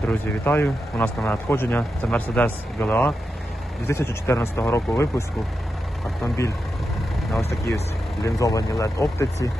Друзі, вітаю! У нас нове надходження. Це Mercedes GLA 2014 року випуску. Автомобіль на ось такій ось лінзованій LED оптиці.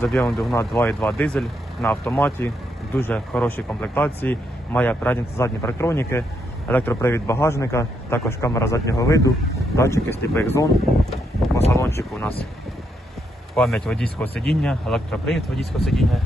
З об'ємом двигуна 2.2 дизель на автоматі, в дуже хорошій комплектації. Має передні та задні парктроніки, електропривід багажника, також камера заднього виду, датчики сліпих зон. По салончику у нас пам'ять водійського сидіння, електропривід водійського сидіння,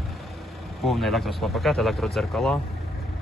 повний електросклопакет, електродзеркала.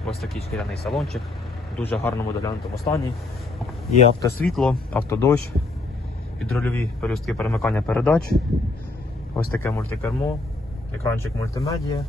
Ось такий шкіряний салончик, в дуже гарному доглянутому стані. Є автосвітло, автодощ, підрульові пелюстки перемикання передач. Ось таке мультикермо, екранчик мультимедіа.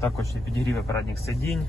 Також підігріви передніх сидінь,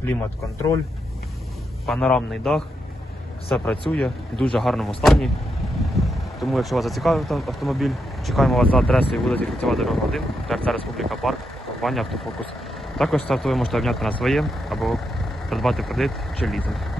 клімат-контроль, панорамний дах. Все працює в дуже гарному стані. Тому, якщо вас зацікавив автомобіль, чекаємо вас за адресою вулиці Кільцева дорога 1, ТРЦ Республіка Парк, компанія Автофокус. Також це ви можете обняти на своє або придбати кредит чи лізинг.